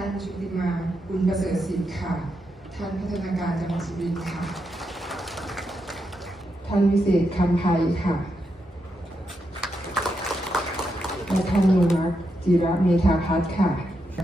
ท่านชุติมาบุญประเสริฐศิลป์ค่ะ ท่านพัฒนาการจังหวัดสุรินทร์ค่ะ ท่านวิเศษคำไพค่ะและท่านนุรักษ์จิระเมธาพัฒน์ค่ะ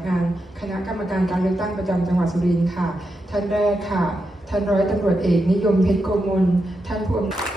งานคณะกรรมการการเลือกตั้งประจำจังหวัดสุรินทร์ค่ะ ท่านแรกค่ะ ท่านร้อยตำรวจเอกนิยมเพชรโกมล ท่านผู้อำนวย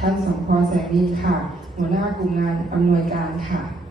ท่านสมพรแสงดีค่ะ หัวหน้ากลุ่มงานอำนวยการค่ะ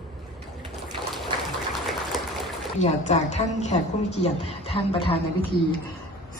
เกียรติจากท่านแขกผู้มีเกียรติท่านประธานในพิธี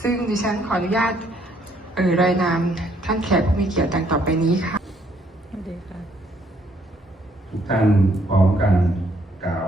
ซึ่งดิฉันขออนุญาตเอ่ยรายนามท่านแขกผู้มีเกียรติดังต่อไปนี้ค่ะทุกท่านพร้อมกันกล่าว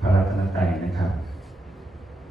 พระรัตนตรัยนะครับ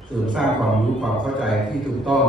เสริมสร้างความรู้ความเข้าใจที่ถูกต้อง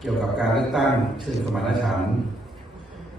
เกี่ยวกับการเลือกตั้งเชิงสมรรถฉันท์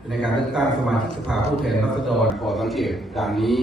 ในการเลือกตั้งสมาชิกสภาผู้แทนราษฎรขอสังเกตดังนี้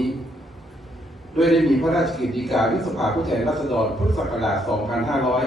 ด้วยได้มีพระราชกิจฎีกาวิสภาผู้แทนราษฎรพุทธศักราช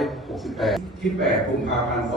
2568 ที่ 8 กุมภาพันธ์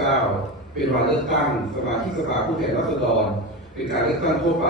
2519 เป็นวันเลือกตั้งสมาชิกสภาผู้แทนราษฎร เป็นการเลือกตั้งทั่วไป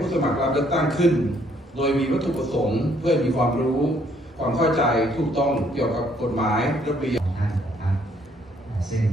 ผู้สมัครรับเลือกตั้งขึ้น โดยมีวัตถุประสงค์เพื่อมีความรู้ ความเข้าใจถูกต้องเกี่ยวกับกฎหมายระเบียบท่านของพรรคซึ่ง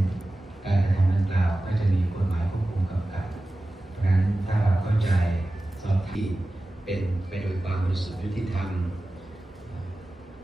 การทำดังกล่าวก็จะมีกฎหมายควบคุมกำกับ เพราะฉะนั้นถ้าเราเข้าใจสอบที่ เป็นไปโดยความบริสุทธิ์ยุติธรรม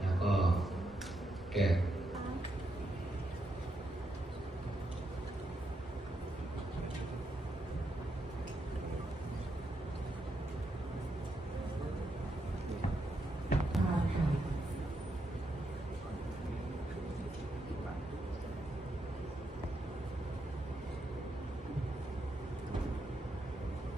แล้วก็แก่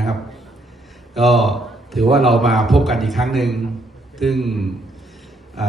นะครับ ก็ถือว่าเรามาพบกันอีกครั้งหนึ่ง ซึ่ง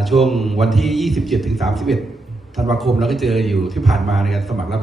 ช่วงวันที่ 27-31 ธันวาคมเราก็เจออยู่ที่ผ่านมาในการสมัครรับ